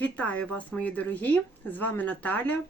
Вітаю вас, мої дорогі! З вами Наталя.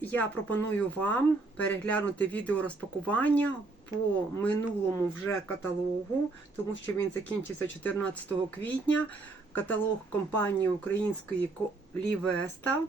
Я пропоную вам переглянути відео розпакування по минулому вже каталогу, тому що він закінчився 14 квітня. Каталог компанії української Лівеста.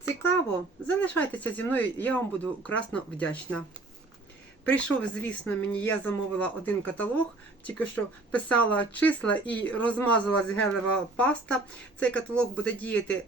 Цікаво, залишайтеся зі мною, я вам буду красно вдячна. Прийшов, звісно, мені, я замовила один каталог, тільки що писала числа і розмазалась гелева паста. Цей каталог буде діяти,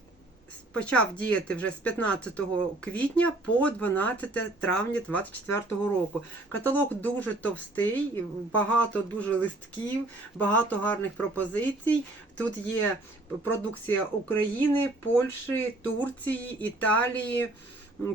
почав діяти вже з 15 квітня по 12 травня 2024 року. Каталог дуже товстий, багато дуже листків, багато гарних пропозицій. Тут є продукція України, Польщі, Турції, Італії.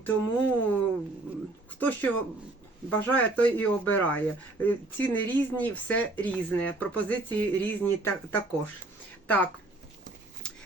Тому хто що бажає, той і обирає. Е, Ціни різні, все різне. Пропозиції різні так, також. Так,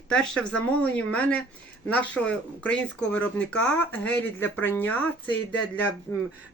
перше в замовленні в мене нашого українського виробника гелі для прання. Це йде для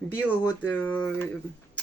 білого. е,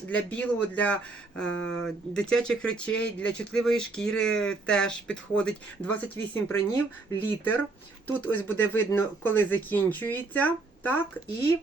Для білого, для е, дитячих речей, для чутливої шкіри теж підходить 28 пранів, літр. Тут ось буде видно, коли закінчується. Так, і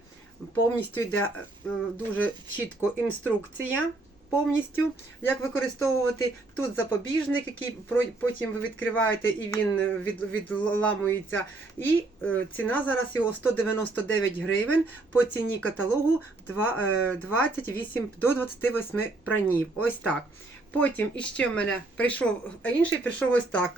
повністю йде е, дуже чітко інструкція. Повністю, як використовувати тут запобіжник, який потім ви відкриваєте і він від, відламується. І е, ціна зараз його 199 гривень по ціні каталогу 2, е, 28 до 28 пранів. Ось так. Потім іще в мене прийшов, інший прийшов ось так,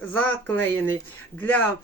заклеєний для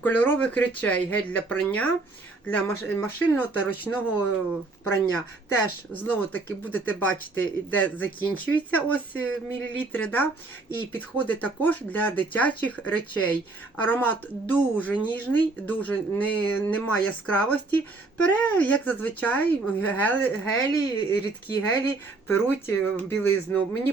кольорових речей, гель для прання, для машинного та ручного прання. Теж, знову таки, будете бачити, де закінчується ось мілілітри, да? і підходить також для дитячих речей. Аромат дуже ніжний, дуже не, немає яскравості. Пере, як зазвичай, гелі, гелі, рідкі гелі перуть білизну. Мені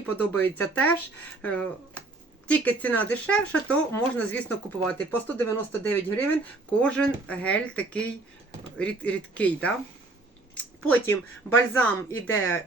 подобається теж. Тільки ціна дешевша, то можна, звісно, купувати. По 199 гривень кожен гель такий рідкий. Да? Потім бальзам іде.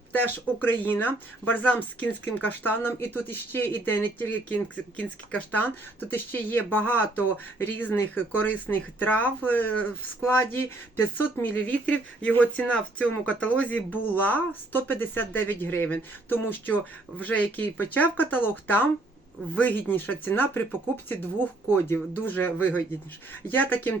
Теж Україна, бальзам з кінським каштаном, і тут іще йде не тільки кінський каштан, тут іще є багато різних корисних трав в складі 500 мл. Його ціна в цьому каталозі була 159 гривень, тому що вже який почав каталог, там вигідніша ціна при покупці двох кодів. Дуже вигідніше. Я таким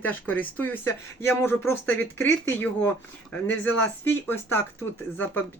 теж користуюся. Я можу просто відкрити його, не взяла свій, ось так тут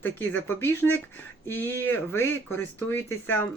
такий запобіжник, і ви користуєтеся,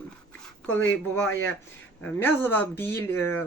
коли буває. М'язова біль, е,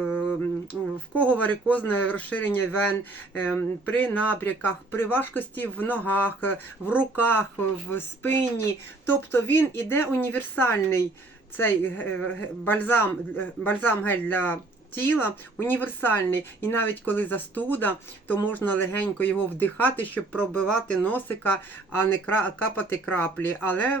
в кого варикозне розширення вен, е, при набряках, при важкості в ногах, в руках, в спині. Тобто він іде універсальний цей е, бальзам, бальзам гель для тіла універсальний. І навіть коли застуда, то можна легенько його вдихати, щоб пробивати носика, а не капати краплі. Але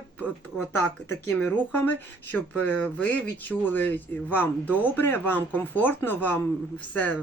отак, такими рухами, щоб е, ви відчули вам добре, вам комфортно, вам все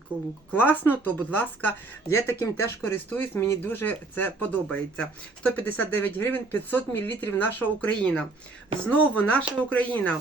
е, класно, то, будь ласка, я таким теж користуюсь, мені дуже це подобається. 159 гривень, 500 мл наша Україна. Знову наша Україна.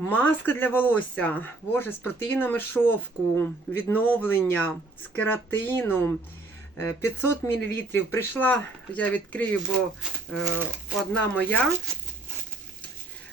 Маска для волосся, боже, з протеїнами шовку, відновлення, з кератину 500 мл. Прийшла, я відкрию, бо е, одна моя.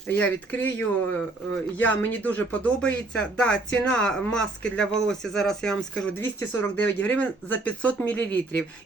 Я відкрию, е, я, мені дуже подобається. Да, Ціна маски для волосся, зараз я вам скажу, 249 гривень за 500 мл.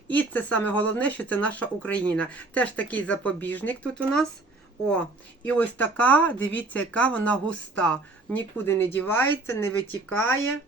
І це саме головне, що це наша Україна. Теж такий запобіжник тут у нас. О, і ось така, дивіться, яка вона густа. Нікуди не дівається, не витікає.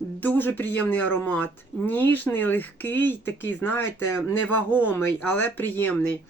Дуже приємний аромат. Ніжний, легкий, такий, знаєте, невагомий, але приємний.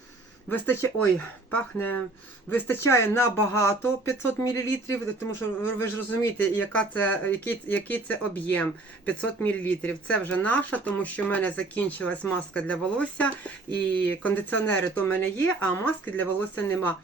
Вистачає, ой, пахне, вистачає набагато 500 мл, тому що ви ж розумієте, яка це, який який це об'єм 500 мл. Це вже наша, тому що в мене закінчилась маска для волосся. І кондиціонери то в мене є, а маски для волосся нема.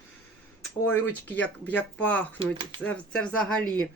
Ой, ручки, як як пахнуть. Це, це взагалі.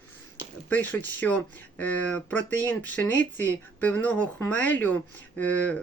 Пишуть, що е, протеїн пшениці пивного хмелю. Е,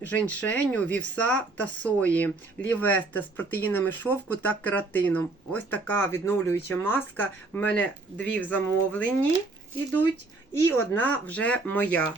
женьшеню, вівса та сої, лівеста з протеїнами шовку та кератином. Ось така відновлююча маска. У мене дві в замовленні йдуть, і одна вже моя.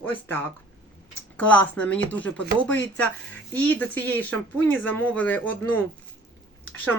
Ось так. Класно, мені дуже подобається. І до цієї шампуні замовили одну.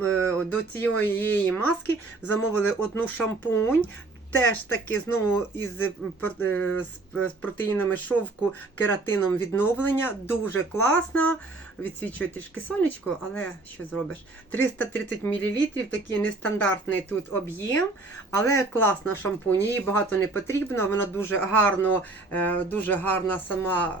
Е, До цієї маски замовили одну шампунь. Теж таки знову із е, е, з- протеїнами шовку, кератином відновлення. Дуже класна. Відсвічує трішки сонечко, але що зробиш? 330 мл, такий нестандартний тут об'єм, але класна шампунь. Її багато не потрібно. Вона дуже гарно, е, дуже гарна сама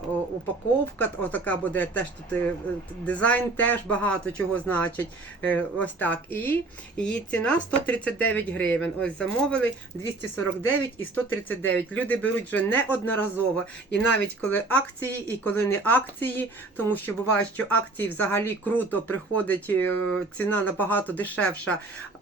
упаковка. Отака буде теж тут дизайн, теж багато чого значить. Ось так. І її ціна 139 гривень. Ось замовили 249 і 139. Люди беруть вже неодноразово. І навіть коли акції, і коли не акції, тому що буває, що акції взагалі круто приходить, е, ціна набагато дешевша.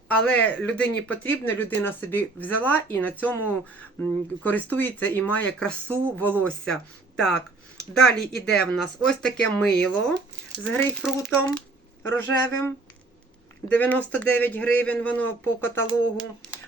Але людині потрібно, людина собі взяла і на цьому користується і має красу волосся. Так, далі іде в нас ось таке мило з грейпфрутом рожевим. 99 гривень воно по каталогу.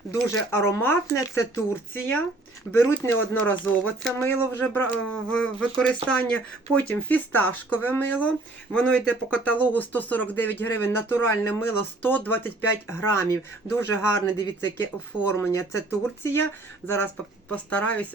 Дуже ароматне, це Турція. Беруть неодноразово це мило вже в використання. Потім фісташкове мило. Воно йде по каталогу 149 гривень. Натуральне мило 125 грамів. Дуже гарне, дивіться, яке оформлення. Це Турція. Зараз по- постараюсь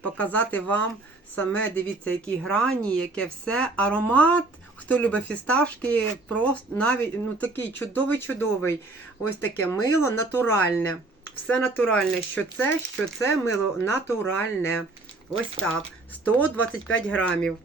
показати вам саме, дивіться, які грані, яке все. Аромат. Хто любить фісташки, просто навіть ну такий чудовий-чудовий. Ось таке мило натуральне. Все натуральне. Що це? Що це мило натуральне. Ось так. 125 грамів.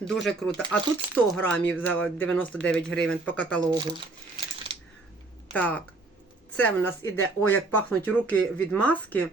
Дуже круто. А тут 100 грамів за 99 гривень по каталогу. Так. Це в нас іде. Ой, як пахнуть руки від маски.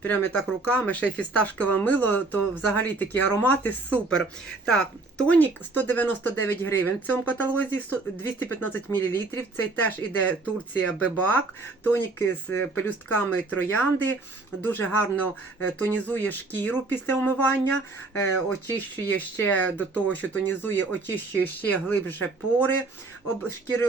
Прямо так руками, ще й фісташкове мило, то взагалі такі аромати супер. Так, тонік 199 гривень. В цьому каталозі 215 мл. Цей теж іде Турція Бебак. Тонік з пелюстками троянди. Дуже гарно е, тонізує шкіру після умивання, е, очищує ще до того, що тонізує, очищує ще глибше пори об шкіри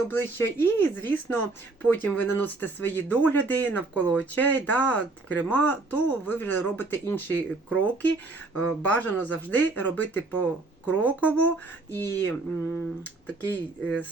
обличчя. І, звісно, потім ви наносите свої догляди навколо очей, да, крема, то ви вже робите інші кроки. Е, Бажано завжди робити по. Кроково і такий е, е,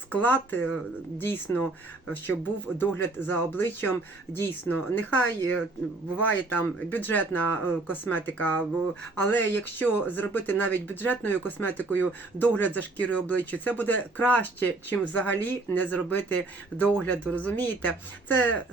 склад е, дійсно, щоб був догляд за обличчям. Дійсно, нехай буває там бюджетна косметика, але якщо зробити навіть бюджетною косметикою догляд за шкірою обличчя, це буде краще, чим взагалі не зробити догляду. Розумієте? Це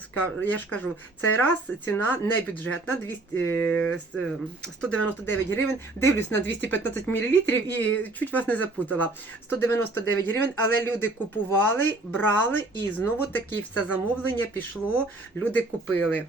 я ж кажу, цей раз ціна не бюджетна, 200, е, е, 199 гривень. Дивлюсь на 215 мл і чуть вас не запутала. 199 гривень, але люди купували, брали і знову таки все замовлення пішло. Люди купили.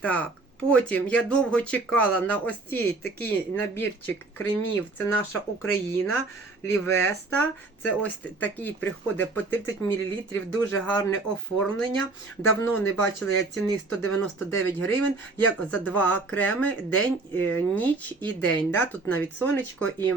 Так. Потім я довго чекала на ось цей такий набірчик кремів. Це наша Україна, Лівеста. Це ось такий приходить по 30 мл. Дуже гарне оформлення. Давно не бачила я ціни 199 гривень. Як за два креми день, е, ніч і день. Да? Тут навіть сонечко і.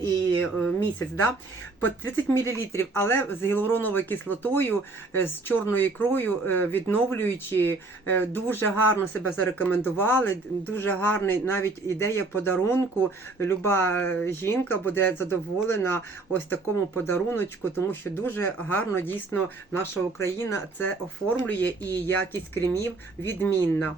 І е, місяць, да? по 30 мл, але з гіалуроновою кислотою, е, з чорною ікрою, е, відновлюючи, дуже гарно себе зарекомендували. Дуже гарний навіть ідея подарунку. Люба жінка буде задоволена ось такому подаруночку, тому що дуже гарно дійсно наша Україна це оформлює і якість кремів відмінна.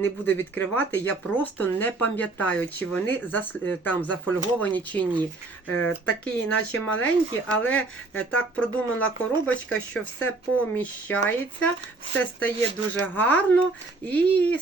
Не буду відкривати, я просто не пам'ятаю, чи вони е, там зафольговані чи ні. Е, Такі, наче маленькі, але е, так продумана коробочка, що все поміщається, все стає дуже гарно і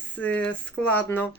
складно.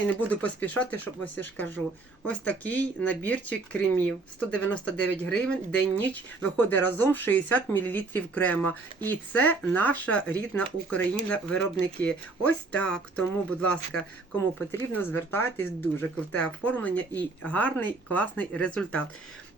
І не буду поспішати, щоб ось я ж кажу. Ось такий набірчик кремів. 199 гривень, день-ніч виходить разом 60 мл крема. І це наша рідна Україна виробники. Ось так. Тому, будь ласка, кому потрібно, звертайтесь. Дуже круте оформлення і гарний, класний результат.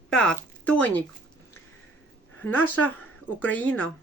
Так, тонік. Наша Україна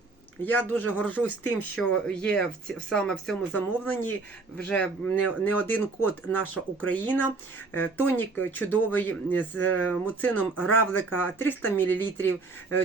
Я дуже горжусь тим, що є саме в цьому замовленні вже не, не один код наша Україна. Е, Тонік чудовий з е, муцином равлика 300 мл.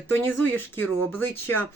Тонізує шкіру обличчя.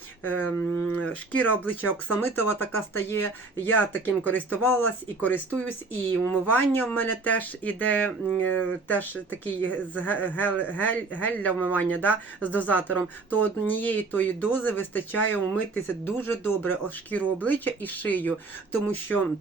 Шкіра обличчя оксамитова така стає. Я таким користувалась і користуюсь. І умивання в мене теж іде е, теж такий гель, гель, для вмивання да, з дозатором. То однієї тої дози вистачає умитися дуже добре шкіру обличчя і шию, тому що.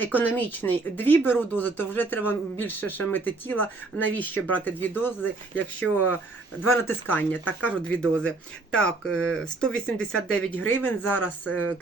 Економічний дві беру дози, то вже треба більше ще мити тіла. Навіщо брати дві дози, якщо два натискання, так кажу, дві дози. Так, е, 189 гривень. Зараз е,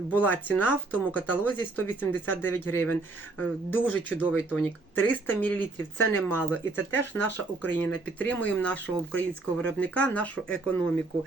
була ціна в тому каталозі 189 гривень. Е, Дуже чудовий тонік. 300 мл це немало. І це теж наша Україна. Підтримуємо нашого українського виробника, нашу економіку.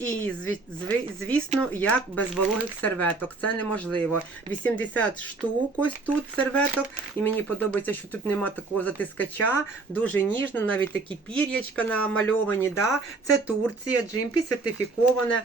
І зві- звісно, як без вологих серветок. Це неможливо. 80 штук ось тут серветок. І мені подобається, що тут нема такого затискача. Дуже ніжно, навіть такі пір'ячка намальовані. Да? Це Турція, GMP сертифіковане.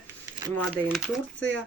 Мада Турція.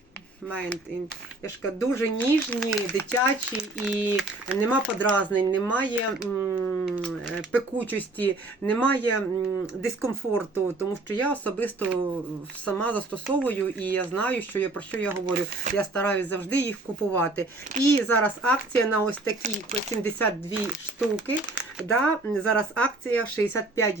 Made Я ж кажу, дуже ніжні, дитячі і нема подразнень, немає е, пекучості, немає дискомфорту, тому що я особисто сама застосовую і я знаю, що я про що я говорю. Я стараюсь завжди їх купувати. І зараз акція на ось такі по 72 штуки. Да? Зараз акція 65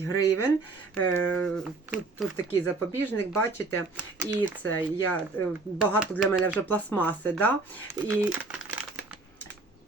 гривень. Е, Тут, тут такий запобіжник, бачите. І це я е, багато для мене вже пластмаси. Да? І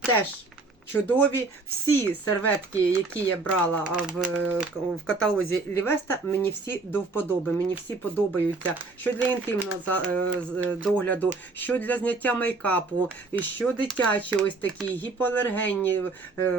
теж чудові. Всі серветки, які я брала в, в каталозі Лівеста, мені всі до вподоби. Мені всі подобаються. Що для інтимного за- е, догляду, що для зняття мейкапу, що дитячі, ось такі гіпоалергенні, е,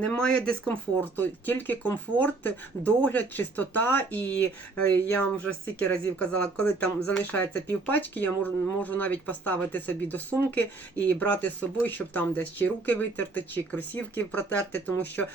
немає дискомфорту, тільки комфорт, догляд, чистота. І е, я вам вже стільки разів казала, коли там залишається півпачки, я можу, можу навіть поставити собі до сумки і брати з собою, щоб там десь чи руки витерти, чи кросівки протерти, тому що.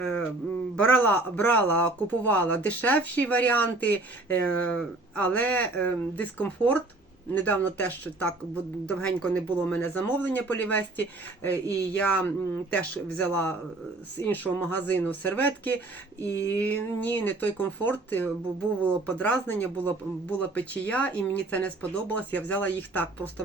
е, Брала, брала, купувала дешевші варіанти, е, але е, дискомфорт. Недавно теж так довгенько не було в мене замовлення по лівесті, е, і я теж взяла е, з іншого магазину серветки. І ні, не той комфорт, е, бо було подразнення, було, була печія, і мені це не сподобалось. Я взяла їх так, просто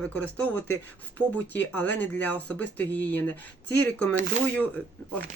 використовувати в побуті, але не для особистої гігієни. Ці рекомендую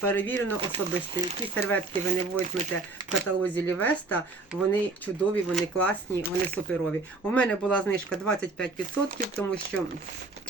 перевірено особисто. Які серветки ви не візьмете в каталозі Лівеста, вони чудові, вони класні, вони суперові. У мене була знижка 25%, тому що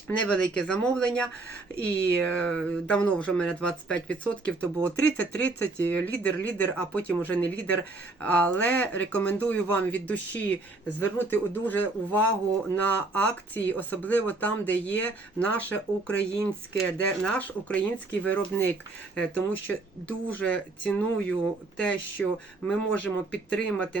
невелике замовлення, і е, давно вже в мене 25%, то було 30-30, е, лідер, лідер, а потім уже не лідер. Але рекомендую вам від душі звернути дуже увагу на акції, особливо там, де є наше українське, де наш український виробник, Е, тому що дуже ціную те, що ми можемо підтримати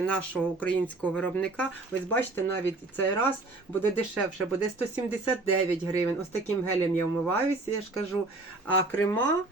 нашого українського виробника. Ось бачите, навіть цей раз буде дешевше, буде 179 гривень. Ось таким гелем я вмиваюся, я ж кажу. А крема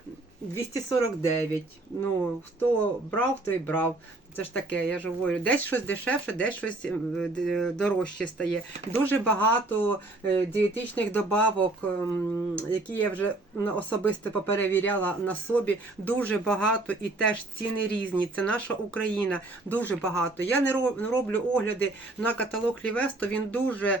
249. Ну, хто брав, той брав. Це ж таке, я ж говорю, десь щось дешевше, десь щось е, дорожче стає. Дуже багато е, дієтичних добавок, ем, які я вже особисто поперевіряла на собі. Дуже багато і теж ціни різні. Це наша Україна, дуже багато. Я не роблю огляди на каталог Лівесто. Він дуже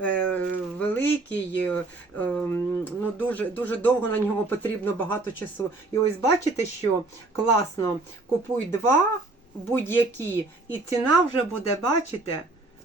е, великий, е, ем, ну дуже дуже довго на нього потрібно багато часу. І ось бачите, що класно купуй два будь-які, і ціна вже буде, бачите.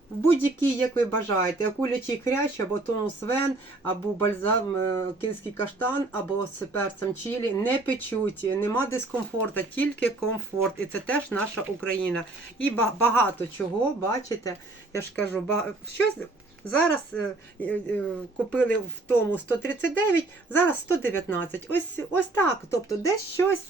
В будь-якій, як ви бажаєте, акулячий хрящ, або тонус вен, або бальзам е, кінський каштан, або з перцем чилі, не печуть, нема дискомфорту, тільки комфорт. І це теж наша Україна. І ба- багато чого, бачите, я ж кажу, ба- щось зараз е, е, е, купили в тому 139, зараз 119. Ось, ось так. Тобто десь щось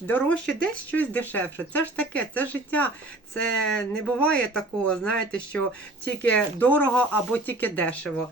дорожче, десь щось дешевше. Це ж таке, це життя. Це не буває такого, знаєте, що тільки дорого або тільки дешево.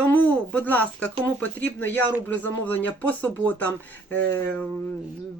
Тому, будь ласка, кому потрібно, я роблю замовлення по суботам. Е,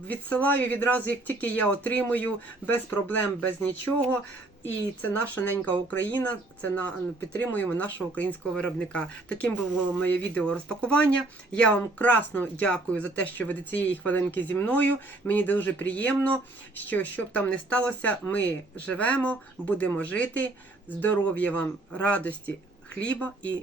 Відсилаю відразу, як тільки я отримую, без проблем, без нічого. І це наша ненька Україна. Це на підтримуємо нашого українського виробника. Таким було моє відео розпакування. Я вам красно дякую за те, що ви до цієї хвилинки зі мною. Мені дуже приємно, що щоб там не сталося, ми живемо, будемо жити. Здоров'я вам, радості, хліба і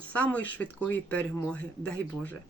самої швидкої перемоги. Дай Боже,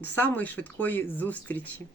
до самої швидкої зустрічі.